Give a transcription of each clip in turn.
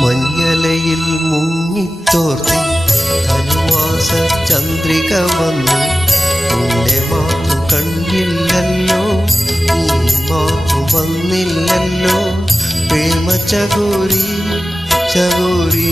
മഞ്ഞലയിൽ മുങ്ങിത്തോർത്തി ധനുമാസ ചന്ദ്രിക വന്നു. പ്രേമ ചകോരി ചകോരി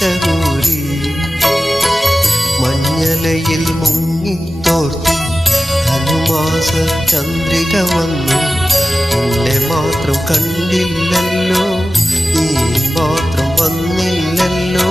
ചകോരി. മഞ്ഞലയിൽ മുങ്ങിത്തോർത്തി ധനുമാസ ചന്ദ്രിക വന്നു. എന്നെ മാത്രം കണ്ടില്ലല്ലോ നീ മാത്രം വന്നില്ലല്ലോ.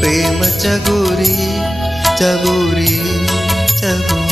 പ്രേമ ചകോരി ചകോരി ചകോരി.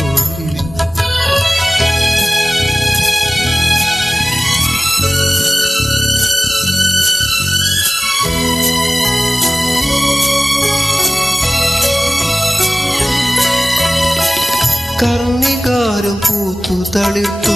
തളിർത്തു.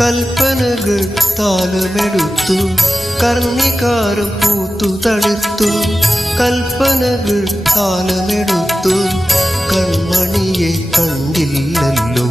കൽപ്പനകൾ താലമെടുത്തു. കർണികാരം പൂത്തു തളിർത്തു. കൽപ്പനകൾ താലമെടുത്തു. കൺമണിയെ കണ്ടില്ലല്ലോ.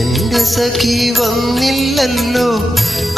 എന്റെ സഖി വന്നില്ലല്ലോ.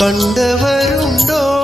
കണ്ടവരുണ്ടോ?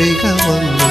ചന്ദ്രിക വന്നു.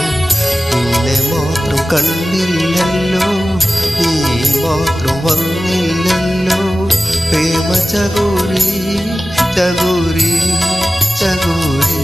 നിന്നെ മാത്രം കണ്ടില്ലല്ലോ. നീ മാത്രം വന്നില്ലല്ലോ. പ്രേമ ചകൂരി ചകൂരി ചകൂരി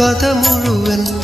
കഥ മുഴുവൻ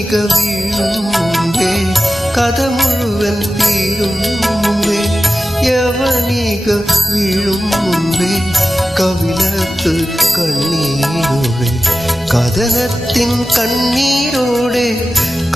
മുമ്പേ കഥ മുഴുവൻ തീരും യവനിക വീഴും മുമ്പേ കണ്ണീരോടെ കഥനത്തിൻ കണ്ണീരോടെ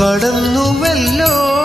കടന്നുവല്ലോ.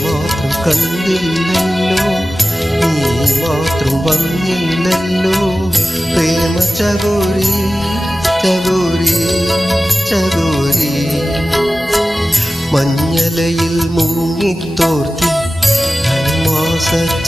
മാത്രം കണ്ടില്ലല്ലോ. നീ മാത്രം വന്നില്ലല്ലോ. പ്രേമ ചകോരി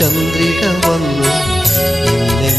ചന്ദ്രിക വന്നു.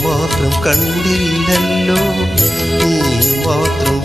മാത്രം കണ്ടില്ലല്ലോ. മാത്രം